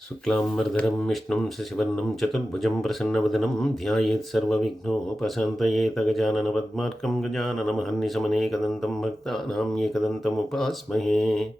शुक्लाम्बरधरं विष्णुं शशिवर्णं, चतुर्भुजं प्रसन्नवदनं, ध्यायेत् सर्वविघ्नोपशान्तयेत गजाननपद्मार्कं गजाननमहन्निशमनेकदन्तं भक्तानां एकदन्तमुपास्महे।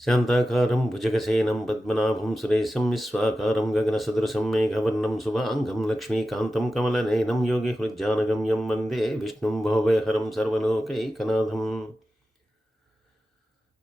शान्ताकारं, भुजगसेनं, पद्मनाभं, सुरेशं, विश्वाकारं, गगनसदृशं, मेघवर्णं शुभाङ्गं लक्ष्मीकान्तं, कमलनयनं योगिहृज्जानगं यं वंदे विष्णुं, भोवयहरं, सर्वलोकैकनाथम्।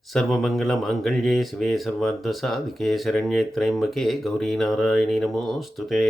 సర్వమంగళమాంగళ్యే శివే సర్వార్థసాధికే శరణ్యే త్రయంబకే గౌరీనారాయణి నమోస్తుతే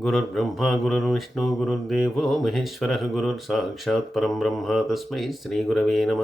గురుర్బ్రహ్మ గురుర్విష్ణు గురుర్దేవో మహేశ్వర గురుర్సాక్షాత్ పరం బ్రహ్మ తస్మై శ్రీ గురవే నమ.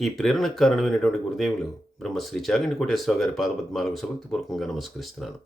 ఈ ప్రేరణ కారణమైనటువంటి గురుదేవులు బ్రహ్మశ్రీ చాగండి కోటేశ్వరరావు గారి పాదపద్మాలకు సభక్తిపూర్వకంగా నమస్కరిస్తున్నాను.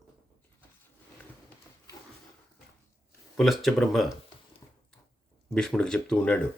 పులశ్చ బ్రహ్మ భీష్ముడికి చెప్తూ ఉన్నాడు.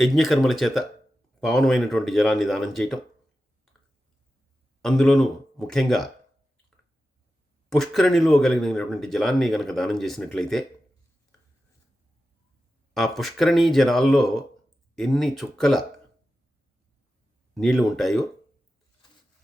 యజ్ఞకర్మల చేత పావనమైనటువంటి జలాన్ని దానం చేయటం. అందులోనూ ముఖ్యంగా పుష్కరిణిలో కలిగినటువంటి జలాన్ని గనక దానం చేసినట్లయితే ఆ పుష్కరిణీ జలాల్లో ఎన్ని చుక్కల నీళ్ళు ఉంటాయో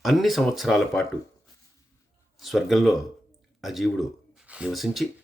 అన్ని సంవత్సరాల పాటు స్వర్గంలో ఆ జీవుడు నివసించి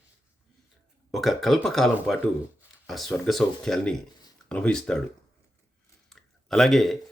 ఒక కల్పకాలం పాటు ఆ స్వర్గ సౌఖ్యాల్ని అనుభవిస్తాడు. అలాగే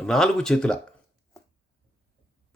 నాలుగు చేతుల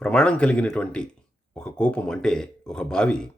ప్రమాణం కలిగినటువంటి ఒక కోపం అంటే ఒక బావి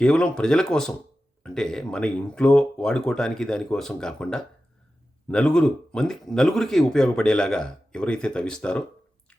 కేవలం ప్రజల కోసం అంటే మన ఇంట్లో వాడుకోవటానికి దానికోసం కాకుండా నలుగురు మంది నలుగురికి ఉపయోగపడేలాగా ఎవరైతే తవ్విస్తారో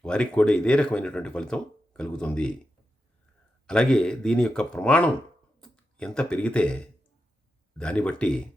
వారికి కూడా ఇదే రకమైనటువంటి ఫలితం కలుగుతుంది. అలాగే దీని యొక్క ప్రమాణం ఎంత పెరిగితే దాన్ని బట్టి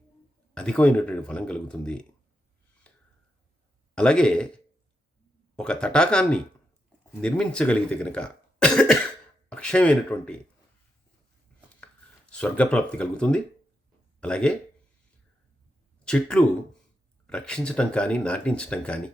అధికమైనటువంటి ఫలం కలుగుతుంది. అలాగే ఒక తటాకాన్ని నిర్మించగలిగితే కనుక అక్షయమైనటువంటి స్వర్గప్రాప్తి కలుగుతుంది. అలాగే చెట్లు రక్షించటం కానీ నాటించటం కానీ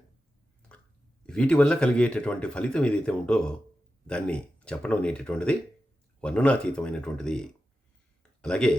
వీటి వల్ల కలిగేటటువంటి ఫలితం ఏదైతే ఉందో దాన్ని చెప్పడం అనేటటువంటిది వర్ణనాతీతమైనటువంటిది. అలాగే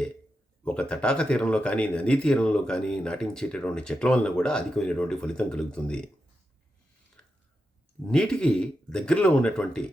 ఒక తటాక తీరంలో కానీ నదీ తీరంలో కానీ నాటించేటటువంటి చెట్ల వలన కూడా అధికమైనటువంటి ఫలితం కలుగుతుంది. నీటికి దగ్గరలో ఉన్నటువంటి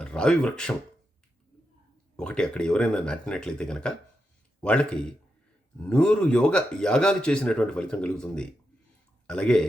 రావి వృక్షం ఒకటి అక్కడ ఎవరైనా నాటినట్లయితే కనుక వాళ్ళకి నూరు యోగ యాగాలు చేసినటువంటి ఫలితం కలుగుతుంది. అలాగే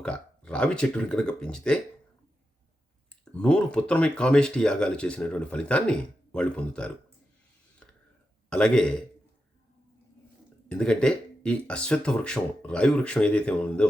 ఒక రావి చెట్టును కనుక పెంచితే నూరు పుత్రమి కామేష్టి యాగాలు చేసినటువంటి ఫలితాన్ని వాళ్ళు పొందుతారు. అలాగే ఎందుకంటే ఈ అశ్వత్థ వృక్షం రాయు వృక్షం ఏదైతే ఉందో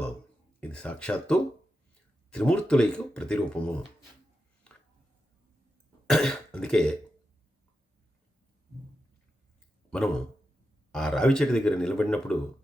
ఇది సాక్షాత్తు త్రిమూర్తులకు ప్రతిరూపము. అందుకే మనం ఆ రావి చెట్టు దగ్గర నిలబడినప్పుడు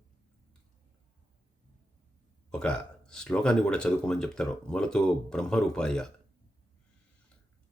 ఒక శ్లోకాన్ని కూడా చదువుకోమని చెప్తారు. మూలతో బ్రహ్మరూపాయ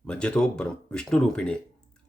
మధ్యతో బ్రహ్మ విష్ణు రూపిణి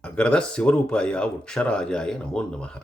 అగ్రద శివరూపాయ వృక్షరాజాయ నమో నమః.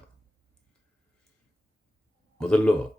మొదల్లో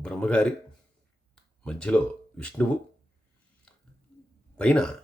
బ్రహ్మగారి మధ్యలో విష్ణువు. పైన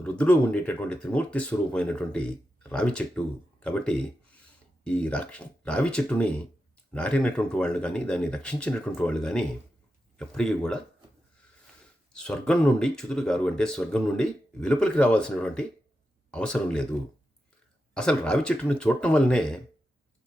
రుద్రుడు ఉండేటటువంటి త్రిమూర్తి స్వరూపమైనటువంటి రావి చెట్టు. కాబట్టి ఈ రాక్ష రావి చెట్టుని నాటినటువంటి వాళ్ళు కానీ దాన్ని రక్షించినటువంటి వాళ్ళు కానీ ఎప్పటికీ కూడా స్వర్గం నుండి చుదురు గారు అంటే స్వర్గం నుండి వెలుపలికి రావాల్సినటువంటి అవసరం లేదు. అసలు రావి చెట్టుని చూడటం వల్లనే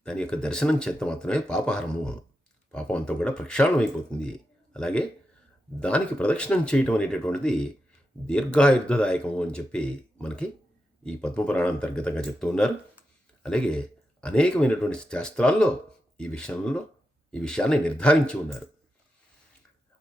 దాని యొక్క దర్శనం చేత మాత్రమే పాపహారము పాపం అంతా కూడా ప్రక్షాళనం అయిపోతుంది అలాగే దానికి ప్రదక్షిణం చేయటం అనేటటువంటిది దీర్ఘాయుర్ధదాయకము అని చెప్పి మనకి ఈ పద్మపురాణ అంతర్గతంగా చెప్తూ ఉన్నారు. అలాగే అనేకమైనటువంటి శాస్త్రాల్లో ఈ విషయంలో ఈ విషయాన్ని నిర్ధారించి ఉన్నారు.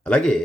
అలాగే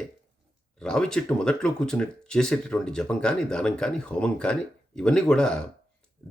రావి చెట్టు మొదట్లో కూర్చుని చేసేటటువంటి జపం కానీ దానం కానీ హోమం కానీ ఇవన్నీ కూడా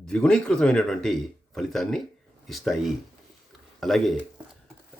ద్విగుణీకృతమైనటువంటి ఫలితాన్ని ఇస్తాయి. అలాగే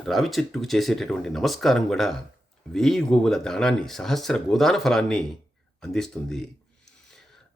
రావి చెట్టుకు చేసేటటువంటి నమస్కారం కూడా వెయ్యి గోవుల దానాన్ని సహస్ర గోదాన ఫలాన్ని అందిస్తుంది.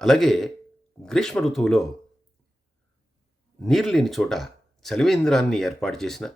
అలాగే గ్రీష్మ ఋతువులో నీరు లేని చోట చలివేంద్రాన్ని ఏర్పాటు చేసిన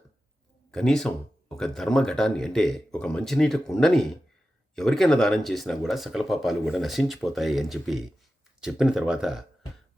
కనీసం ఒక ధర్మఘటాన్ని అంటే ఒక మంచినీటి కుండని ఎవరికైనా దానం చేసినా కూడా సకల పాపాలు కూడా నశించిపోతాయి అని చెప్పి చెప్పిన తర్వాత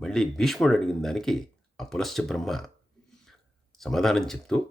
మళ్ళీ భీష్ముడు అడిగిన దానికి ఆ పులశ్చ బ్రహ్మ సమాధానం చెప్తూ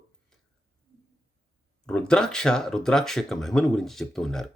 రుద్రాక్ష రుద్రాక్ష యొక్క మహిమను గురించి చెప్తూ ఉన్నారు.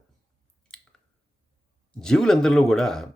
జీవులందరిలో కూడా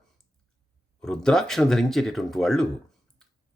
రుద్రాక్షను ధరించేటటువంటి వాళ్ళు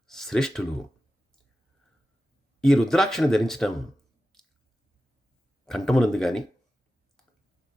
శ్రేష్ఠులు. ఈ రుద్రాక్షను ధరించడం కంఠమునందు కానీ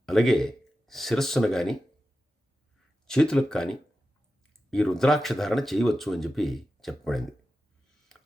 అలాగే శిరస్సున కానీ చేతులకు కానీ ఈ రుద్రాక్ష ధారణ చేయవచ్చు అని చెప్పి చెప్పబడింది.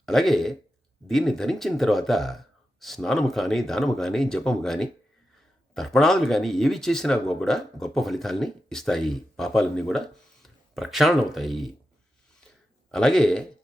అలాగే దీన్ని ధరించిన తర్వాత స్నానము కానీ దానము కానీ జపము కానీ తర్పణాదులు కానీ ఏవి చేసినా కూడా గొప్ప ఫలితాలని ఇస్తాయి. పాపాలన్నీ కూడా ప్రక్షాళన అవుతాయి అలాగే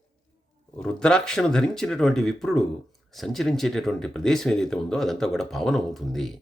రుద్రాక్షను ధరించినటువంటి విప్రుడు సంచరించేటటువంటి ప్రదేశం ఏదైతే ఉందో అదంతా కూడా పావనం అవుతుంది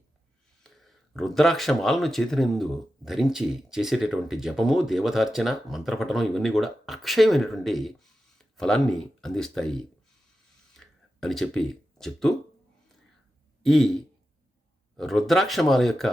రుద్రాక్ష మాలను చేతినందు ధరించి చేసేటటువంటి జపము దేవతార్చన మంత్రపఠనం ఇవన్నీ కూడా అక్షయమైనటువంటి ఫలాన్ని అందిస్తాయి అని చెప్పి చెప్తూ ఈ రుద్రాక్షమాల యొక్క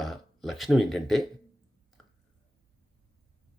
లక్షణం ఏంటంటే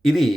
ఇది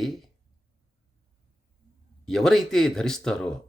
ఎవరైతే ధరిస్తారో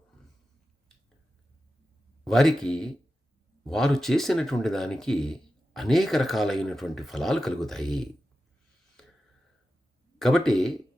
వారికి వారు చేసినటువంటి దానికి అనేక రకాలైనటువంటి ఫలాలు కలుగుతాయి. కాబట్టి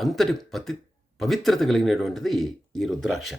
అంతటి పతి పవిత్రత కలిగినటువంటిది ఈ రుద్రాక్ష.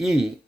ఈ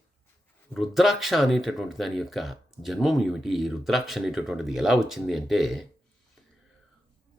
రుద్రాక్ష అనేటటువంటి దాని యొక్క జన్మం ఏమిటి? ఈ రుద్రాక్ష అనేటటువంటిది ఎలా వచ్చింది అంటే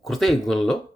కృతయుగంలో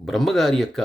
బ్రహ్మగారి యొక్క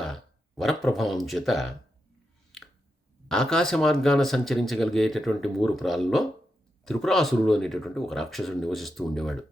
వరప్రభావం చేత ఆకాశ మార్గాన సంచరించగలిగేటటువంటి మూడు పురాల్లో త్రిపురాసురుడు అనేటటువంటి ఒక రాక్షసుడు నివసిస్తూ ఉండేవాడు.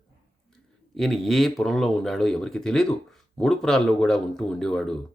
ఈయన ఏ పురంలో ఉన్నాడో ఎవరికి తెలియదు మూడు పురాల్లో కూడా ఉంటూ ఉండేవాడు.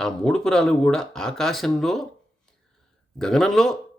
ఆ మూడు పురాలు కూడా ఆకాశంలో గగనంలో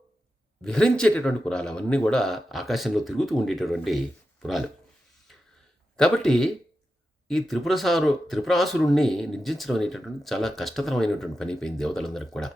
విహరించేటటువంటి పురాలు అవన్నీ కూడా ఆకాశంలో తిరుగుతూ ఉండేటటువంటి పురాలు. కాబట్టి ఈ త్రిపురసారు త్రిపురాసురుణ్ణి నిర్జించడం అనేటటువంటి చాలా కష్టతరమైనటువంటి పని అయిపోయింది దేవతలందరికీ కూడా.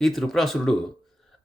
ఈ త్రిపురాసురుడు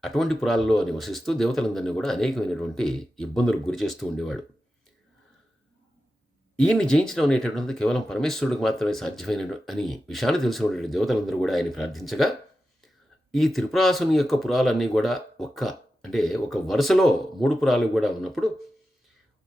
అటువంటి పురాల్లో నివసిస్తూ దేవతలందరినీ కూడా అనేకమైనటువంటి ఇబ్బందులకు గురి చేస్తూ ఉండేవాడు. ఈయన్ని జయించడం అనేటటువంటిది కేవలం పరమేశ్వరుడికి మాత్రమే సాధ్యమైన అని విషయాన్ని తెలుసుకున్నటువంటి దేవతలందరూ కూడా ఆయన ప్రార్థించగా ఈ త్రిపురాసుని యొక్క పురాలన్నీ కూడా ఒక్క అంటే ఒక వరుసలో మూడు పురాలు కూడా ఉన్నప్పుడు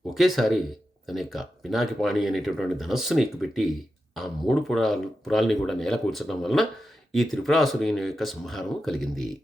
ఒకేసారి తన యొక్క పినాకిపాణి అనేటటువంటి ధనస్సుని ఎక్కుపెట్టి ఆ మూడు పురాలు పురాల్ని కూడా నేల కూర్చడం వలన ఈ త్రిపురాసుని యొక్క సంహారం కలిగింది.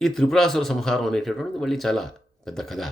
ఈ త్రిపురాసుర సంహారం అనేటటువంటిది మళ్ళీ చాలా పెద్ద కథ.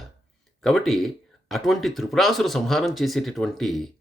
కాబట్టి అటువంటి త్రిపురాసుర సంహారం చేసేటటువంటి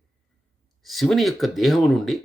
శివుని యొక్క దేహం నుండి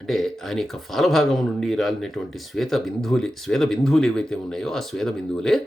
అంటే ఆయన యొక్క ఫాలభాగం నుండి రాలినటువంటి శ్వేత బిందువులు శ్వేత బిందువులు ఏవైతే ఉన్నాయో ఆ శ్వేత బిందువులే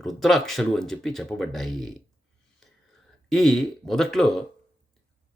రుద్రాక్షలు అని చెప్పి చెప్పబడ్డాయి. ఈ మొదట్లో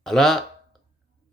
అలా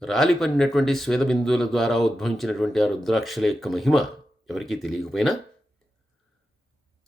రాలిపడినటువంటి శ్వేత బిందువుల ద్వారా ఉద్భవించినటువంటి ఆ రుద్రాక్షల యొక్క మహిమ ఎవరికీ తెలియకపోయినా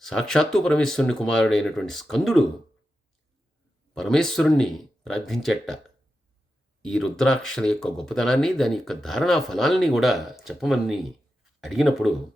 సాక్షాత్తు పరమేశ్వరుని కుమారుడైనటువంటి స్కందుడు పరమేశ్వరుణ్ణి ప్రార్థించేట. ఈ రుద్రాక్షల యొక్క గొప్పతనాన్ని దాని యొక్క ధారణా ఫలాల్ని కూడా చెప్పమని అడిగినప్పుడు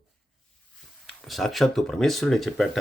సాక్షాత్తు పరమేశ్వరుడే చెప్పాట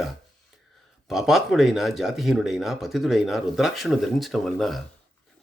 పాపాత్ముడైన జాతిహీనుడైన పతితుడైన రుద్రాక్షను ధరించడం వలన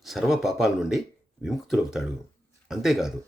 సర్వ పాపాల నుండి విముక్తులవుతాడు. అంతేకాదు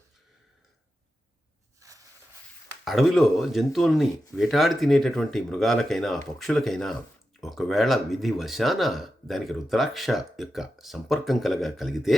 అడవిలో జంతువుల్ని వేటాడి తినేటటువంటి మృగాలకైనా పక్షులకైనా ఒకవేళ విధి వశాన దానికి రుద్రాక్ష యొక్క సంపర్కం కలగ కలిగితే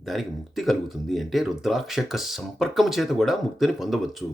దానికి ముక్తి కలుగుతుంది అంటే రుద్రాక్ష యొక్క సంపర్కం చేత కూడా ముక్తిని పొందవచ్చు.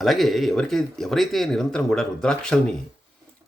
అలాగే ఎవరికైతే ఎవరైతే నిరంతరం కూడా రుద్రాక్షల్ని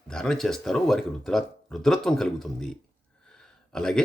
ధారణ చేస్తారో వారికి రుద్రా రుద్రత్వం కలుగుతుంది. అలాగే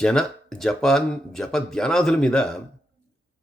జన జపాన్ జప ధ్యానాదుల మీద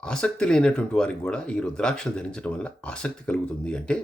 ఆసక్తి లేనటువంటి వారికి కూడా ఈ రుద్రాక్షలు ధరించడం వల్ల ఆసక్తి కలుగుతుంది. అంటే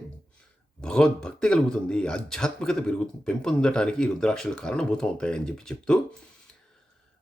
భగవద్భక్తి కలుగుతుంది ఆధ్యాత్మికత పెరుగు పెంపొందటానికి ఈ రుద్రాక్షలు కారణభూతం అవుతాయని చెప్పి చెప్తూ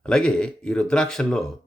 అలాగే ఈ రుద్రాక్షల్లో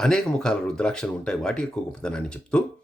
అనేక ముఖాల రుద్రాక్షలు ఉంటాయి. వాటి యొక్క గొప్పతనాన్ని చెప్తూ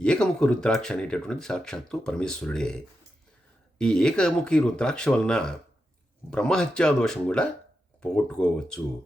ఏకముఖ రుద్రాక్ష అనేటటువంటిది సాక్షాత్తు పరమేశ్వరుడే. ఈ ఏకముఖి రుద్రాక్ష వలన బ్రహ్మహత్యా దోషం కూడా పోగొట్టుకోవచ్చు.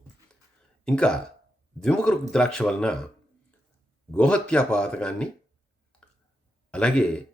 ఇంకా ద్విముఖ రుద్రాక్ష వలన గోహత్యా పాతకాన్ని అలాగే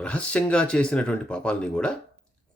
రహస్యంగా చేసినటువంటి పాపాలని కూడా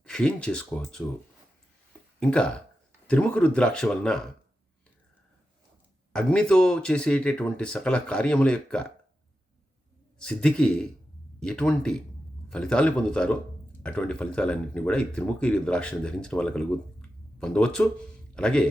క్షీణ్ చేసుకోవచ్చు ఇంకా త్రిముఖ రుద్రాక్ష వలన అగ్నితో చేసేటటువంటి సకల కార్యముల యొక్క సిద్ధికి ఎటువంటి ఫలితాలను పొందుతారో అటువంటి ఫలితాలన్నింటినీ కూడా ఈ త్రిముఖి రుద్రాక్షను ధరించడం వల్ల కలుగు పొందవచ్చు. అలాగే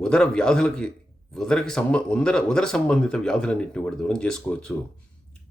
ఉదర వ్యాధులకి ఉదరకి సంబ ఉదర ఉదర సంబంధిత వ్యాధులన్నింటినీ కూడా దూరం చేసుకోవచ్చు.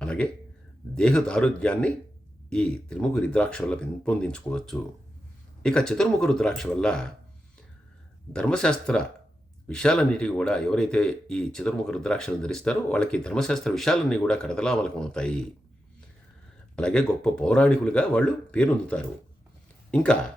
అలాగే దేహ దారోగ్యాన్ని ఈ త్రిముఖ రుద్రాక్ష వల్ల పెంపొందించుకోవచ్చు ఇక చతుర్ముఖ రుద్రాక్ష వల్ల ధర్మశాస్త్ర విషయాలన్నిటికీ కూడా ఎవరైతే ఈ చతుర్ముఖ రుద్రాక్షను ధరిస్తారో వాళ్ళకి ధర్మశాస్త్ర విషయాలన్నీ కూడా కడతలామలకమవుతాయి అలాగే గొప్ప పౌరాణికులుగా వాళ్ళు పేరొందుతారు. ఇంకా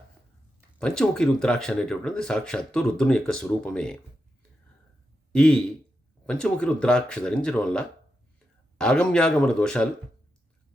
పంచముఖి రుద్రాక్ష అనేటటువంటిది సాక్షాత్తు రుద్రుని యొక్క స్వరూపమే. ఈ పంచముఖి రుద్రాక్ష ధరించడం వల్ల ఆగమ్యాగమన దోషాలు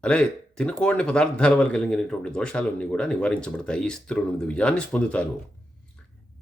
అలాగే తినకూడని పదార్థాల వల్ల కలిగినటువంటి దోషాలన్నీ కూడా నివారించబడతాయి. ఈ స్థితుల విజయాన్ని పొందుతారు.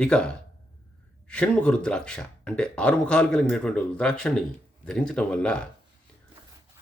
ఇక షణ్ముఖ రుద్రాక్ష అంటే ఆరు ముఖాలు కలిగినటువంటి రుద్రాక్షని ధరించడం వల్ల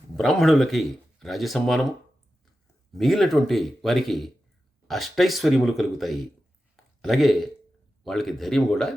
బ్రాహ్మణులకి రాజసమ్మానము మిగిలినటువంటి వారికి అష్టైశ్వర్యములు కలుగుతాయి. అలాగే వాళ్ళకి ధైర్యం కూడా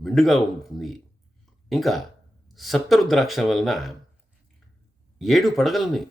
మెండుగా ఉంటుంది. ఇంకా సప్తరుద్రాక్ష వలన ఏడు పడగలని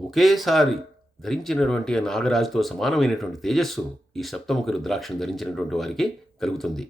ఒకేసారి ధరించినటువంటి నాగరాజుతో సమానమైనటువంటి తేజస్సు ఈ సప్తముఖ రుద్రాక్షను ధరించినటువంటి వారికి కలుగుతుంది.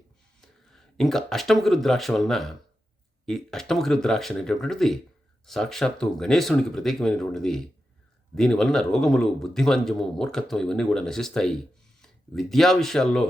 ఇంకా అష్టముఖి రుద్రాక్ష వలన ఈ అష్టముఖి రుద్రాక్ష అనేటటువంటిది సాక్షాత్తు గణేశునికి ప్రత్యేకమైనటువంటిది. దీనివలన రోగములు బుద్ధిమాంద్యము మూర్ఖత్వం ఇవన్నీ కూడా నశిస్తాయి. విద్యా విషయాల్లో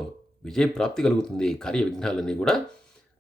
విజయప్రాప్తి కలుగుతుంది. కార్య విఘ్నాలన్నీ కూడా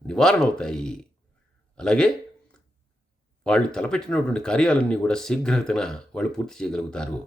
నివారణ అవుతాయి అలాగే వాళ్ళు తలపెట్టినటువంటి కార్యాలన్నీ కూడా శీఘ్రతన వాళ్ళు పూర్తి చేయగలుగుతారు.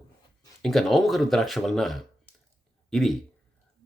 ఇంకా నవముఖ రుద్రాక్ష వలన ఇది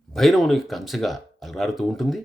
భైరవుని యొక్క అంశగా అలరారుతూ ఉంటుంది.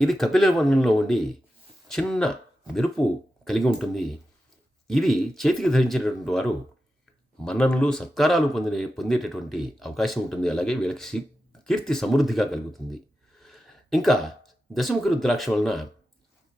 ఇది కపిల వర్ణంలో ఉండి చిన్న మెరుపు కలిగి ఉంటుంది. ఇది చేతికి ధరించినటువంటి వారు మన్ననలు సత్కారాలు పొందిన పొందేటటువంటి అవకాశం ఉంటుంది. అలాగే వీళ్ళకి కీర్తి సమృద్ధిగా కలుగుతుంది. ఇంకా దశముఖ రుద్రాక్ష వలన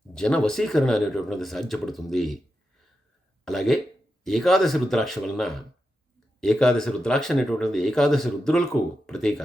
జన వశీకరణ అనేటటువంటిది సాధ్యపడుతుంది. అలాగే ఏకాదశి రుద్రాక్ష వలన ఏకాదశి రుద్రాక్ష అనేటువంటిది ఏకాదశి రుద్రులకు ప్రతీక.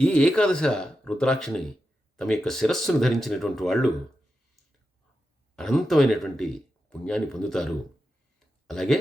ఈ ఏకాదశ రుద్రాక్షని తమ యొక్క శిరస్సును ధరించినటువంటి వాళ్ళు అనంతమైనటువంటి పుణ్యాన్ని పొందుతారు. అలాగే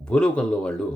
భూలోకంలో వాళ్ళు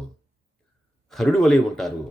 హరుడి వలె ఉంటారు.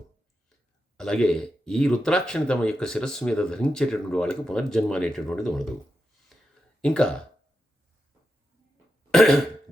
అలాగే ఈ రుద్రాక్షని తమ యొక్క శిరస్సు మీద ధరించేటటువంటి వాళ్ళకి పునర్జన్మ అనేటటువంటిది ఉండదు. ఇంకా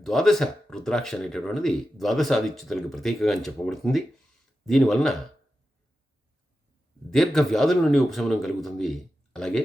ద్వాదశ రుద్రాక్ష అనేటటువంటిది ద్వాదశాదిత్యుతులకు ప్రతీకగా అని చెప్పబడుతుంది. దీనివలన దీర్ఘ వ్యాధుల నుండి ఉపశమనం కలుగుతుంది. అలాగే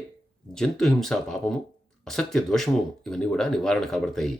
జంతు హింస పాపము అసత్య దోషము ఇవన్నీ కూడా నివారణ కాబడతాయి.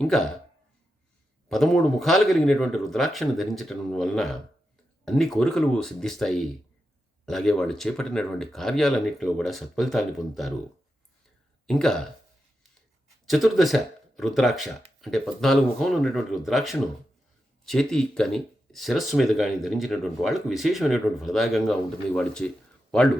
ఇంకా పదమూడు ముఖాలు కలిగినటువంటి రుద్రాక్షను ధరించటం వలన అన్ని కోరికలు సిద్ధిస్తాయి. అలాగే వాళ్ళు చేపట్టినటువంటి కార్యాలన్నింటిలో కూడా సత్ఫలితాన్ని పొందుతారు. ఇంకా చతుర్దశ రుద్రాక్ష అంటే పద్నాలుగు ముఖంలో ఉన్నటువంటి రుద్రాక్షను చేతి కానీ శిరస్సు మీద కానీ ధరించినటువంటి వాళ్ళకు విశేషమైనటువంటి ఫలదాయకంగా ఉంటుంది. వాళ్ళు చే వాళ్ళు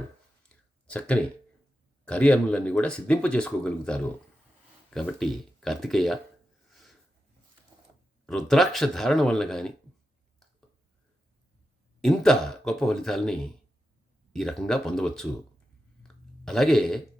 చక్కని కార్యాలన్నీ కూడా సిద్ధింప చేసుకోగలుగుతారు. కాబట్టి కార్తికేయ రుద్రాక్ష ధారణ వలన కానీ ఇంత గొప్ప ఫలితాలని ఈ రకంగా పొందవచ్చు. అలాగే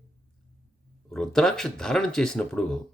రుద్రాక్ష ధారణ చేసినప్పుడు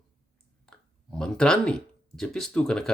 మంత్రాన్ని జపిస్తూ కనుక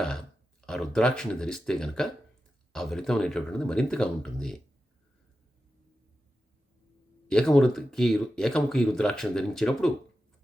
ఆ రుద్రాక్షని ధరిస్తే కనుక ఆ ఫలితం అనేటటువంటిది మరింతగా ఉంటుంది. ఏకముఖి ఏకముఖి రుద్రాక్షను ధరించినప్పుడు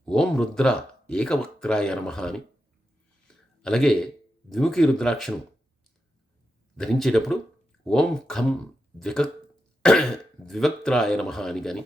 ఓం రుద్ర ఏకవక్త్రాయ నమః అని. అలాగే ద్విముఖి రుద్రాక్షను ధరించేటప్పుడు ఓం ఖం ద్విక ద్వివక్త్రాయ నమః అని కానీ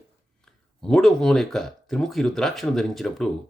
మూడవ ముఖముల యొక్క త్రిముఖి రుద్రాక్షను ధరించినప్పుడు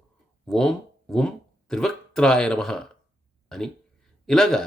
ఓం ఉం త్రివక్త్రాయ నమః అని. ఇలాగా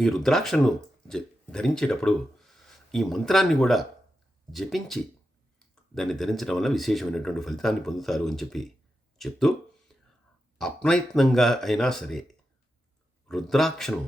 ఈ రుద్రాక్షను జ ధరించేటప్పుడు ఈ మంత్రాన్ని కూడా జపించి దాన్ని ధరించడం వల్ల విశేషమైనటువంటి ఫలితాన్ని పొందుతారు అని చెప్పి చెప్తూ అప్రయత్నంగా అయినా సరే రుద్రాక్షను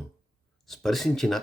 స్పర్శించిన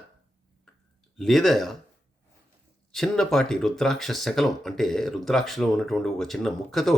లేదా చిన్నపాటి రుద్రాక్ష శకలం అంటే రుద్రాక్షలో ఉన్నటువంటి ఒక చిన్న ముక్కతో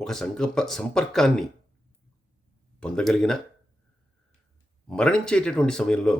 ఒక సంకల్ప సంపర్కాన్ని పొందగలిగిన మరణించేటటువంటి సమయంలో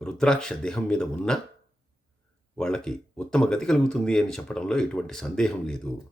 రుద్రాక్ష దేహం మీద ఉన్నా వాళ్ళకి ఉత్తమ గతి కలుగుతుంది అని చెప్పడంలో ఎటువంటి సందేహం లేదు.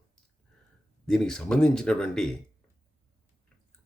దీనికి సంబంధించినటువంటి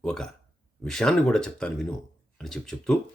ఒక విషయాన్ని కూడా చెప్తాను విను అని చెప్పి చెప్తూ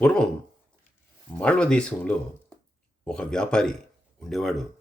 పూర్వం మాళ్వ దేశంలో ఒక వ్యాపారి ఉండేవాడు.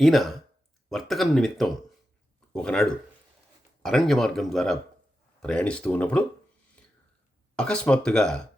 ఈయన వర్తకం నిమిత్తం ఒకనాడు అరణ్య మార్గం ద్వారా ప్రయాణిస్తూ ఉన్నప్పుడు అకస్మాత్తుగా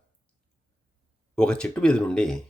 ఒక చెట్టు మీద నుండి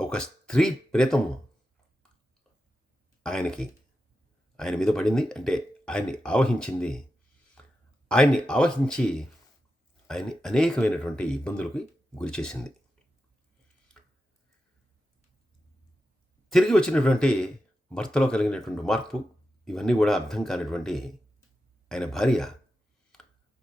ఒక స్త్రీ ప్రేతము ఆయనకి ఆయన మీద పడింది అంటే ఆయన్ని ఆవహించింది. ఆయన్ని ఆవహించి ఆయన్ని అనేకమైనటువంటి ఇబ్బందులకు గురి చేసింది. తిరిగి వచ్చినటువంటి భర్తలో కలిగినటువంటి మార్పు ఇవన్నీ కూడా అర్థం కానటువంటి ఆయన భార్య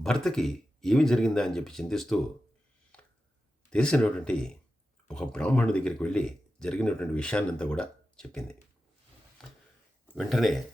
భర్తకి ఏమి జరిగిందా అని చెప్పి చింతిస్తూ తెలిసినటువంటి ఒక బ్రాహ్మణుడి దగ్గరికి వెళ్ళి జరిగినటువంటి విషయాన్నంతా కూడా చెప్పింది. వెంటనే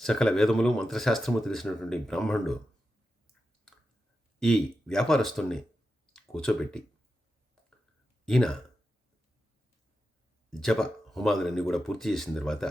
సకల వేదములు మంత్రశాస్త్రము తెలిసినటువంటి బ్రాహ్మణుడు ఈ వ్యాపారస్తుణ్ణి కూర్చోబెట్టి ఈయన జప హోమాదులన్నీ కూడా పూర్తి చేసిన తర్వాత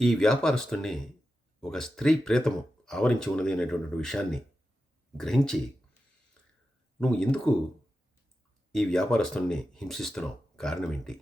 ఈ వ్యాపారస్తుణ్ణి ఒక స్త్రీ ప్రేతము ఆవరించి ఉన్నది అనేటువంటి విషయాన్ని గ్రహించి నువ్వు ఎందుకు ఈ వ్యాపారస్తుల్ని హింసిస్తున్నావు? కారణం ఏంటి?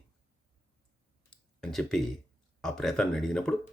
అని చెప్పి ఆ ప్రేతాన్ని అడిగినప్పుడు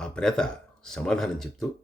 ఆ ప్రేత సమాధానం చెప్తూ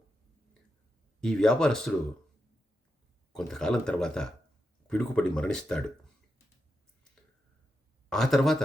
ఈ వ్యాపారస్తుడు కొంతకాలం తర్వాత పిడుకుపడి మరణిస్తాడు. ఆ తర్వాత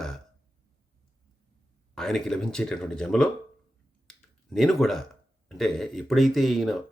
ఆయనకి లభించేటటువంటి జన్మలో నేను కూడా అంటే ఎప్పుడైతే ఈయన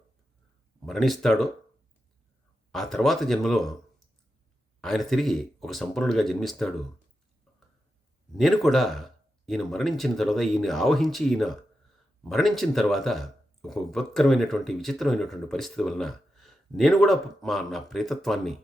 మరణిస్తాడో ఆ తర్వాత జన్మలో ఆయన తిరిగి ఒక సంపన్నుడిగా జన్మిస్తాడు. నేను కూడా ఈయన మరణించిన తర్వాత ఈయన ఆవహించి ఈయన మరణించిన తర్వాత ఒక విపత్కరమైనటువంటి విచిత్రమైనటువంటి పరిస్థితి వలన నేను కూడా మా నా ప్రేతత్వాన్ని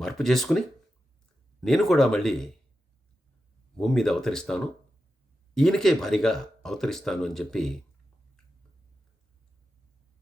మార్పు చేసుకుని నేను కూడా మళ్ళీ భూమి మీద అవతరిస్తాను. ఈయనకే భారీగా అవతరిస్తాను అని చెప్పి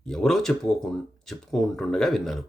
ఎవరో చెప్పుకోకు చెప్పుకుంటుండగా విన్నాను.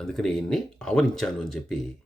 అందుకని ఈయన్ని ఆవరించాను అని చెప్పి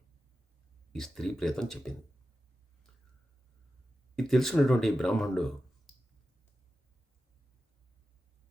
ఈ స్త్రీ ప్రేతం చెప్పింది. ఇది తెలుసుకున్నటువంటి బ్రాహ్మణుడు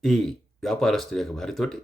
ఈ వ్యాపారస్తు యొక్క భార్యతోటి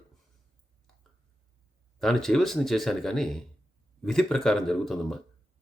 తాను చేయవలసింది చేశాను కానీ విధి ప్రకారం జరుగుతుందమ్మా.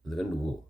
అందుకని నువ్వు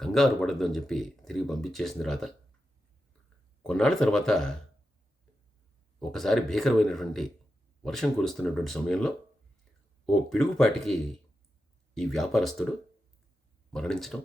కంగారు పడద్దు అని చెప్పి తిరిగి పంపించేసిన తర్వాత కొన్నాళ్ళ తర్వాత ఒకసారి భీకరమైనటువంటి వర్షం కురుస్తున్నటువంటి సమయంలో ఓ పిడుగుపాటికి ఈ వ్యాపారస్తుడు మరణించడం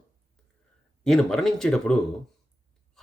ఈయన మరణించేటప్పుడు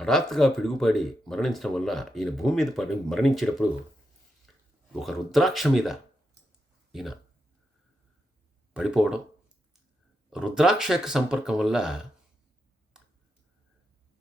హఠాత్తుగా పిడుగుపడి మరణించడం వల్ల ఈయన భూమి మీద పడి మరణించేటప్పుడు ఒక రుద్రాక్ష మీద ఈయన పడిపోవడం. రుద్రాక్ష యొక్క సంపర్కం వల్ల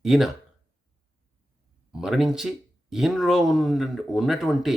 ఈయన మరణించి ఈయనలో ఉన్న ఉన్నటువంటి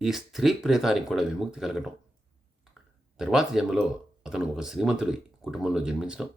ఈ స్త్రీ ప్రేతానికి కూడా విముక్తి కలగటం. తర్వాత జన్మలో అతను ఒక శ్రీమంతుడి కుటుంబంలో జన్మించడం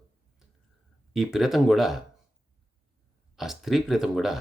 ఈ ప్రేతం కూడా ఆ స్త్రీ ప్రేతం కూడా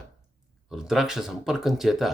రుద్రాక్ష సంపర్కం చేత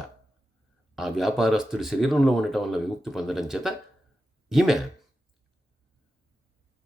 ఆ వ్యాపారస్తుడి శరీరంలో ఉండటం వల్ల విముక్తి పొందడం చేత ఈమె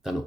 తను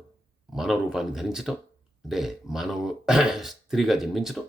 మానవ రూపాన్ని ధరించటం అంటే మానవ స్త్రీగా జన్మించటం.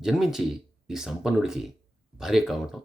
జన్మించి ఈ సంపన్నుడికి భార్య కావటం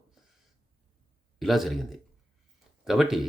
ఇలా జరిగింది. కాబట్టి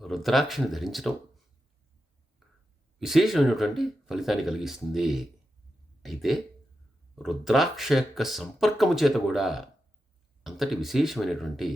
రుద్రాక్షని ధరించటం విశేషమైనటువంటి ఫలితాన్ని కలిగిస్తుంది. అయితే రుద్రాక్ష యొక్క సంపర్కము చేత కూడా అంతటి విశేషమైనటువంటి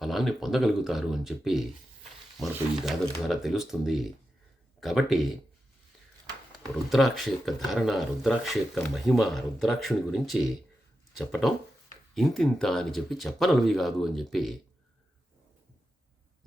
ఫలాన్ని పొందగలుగుతారు అని చెప్పి మనకు ఈ గాథ ద్వారా తెలుస్తుంది. కాబట్టి రుద్రాక్ష యొక్క ధారణ రుద్రాక్ష యొక్క మహిమ రుద్రాక్షుని గురించి చెప్పటం ఇంతింత అని చెప్పి చెప్పనలవి కాదు అని చెప్పి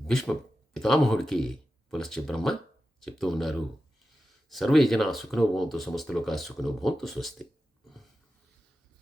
భీష్మ పితామహుడికి పులశ్చ బ్రహ్మ చెప్తూ ఉన్నారు. సర్వే జన సుఖనో భవంతు కా సుఖనోభవంతో స్వస్తి.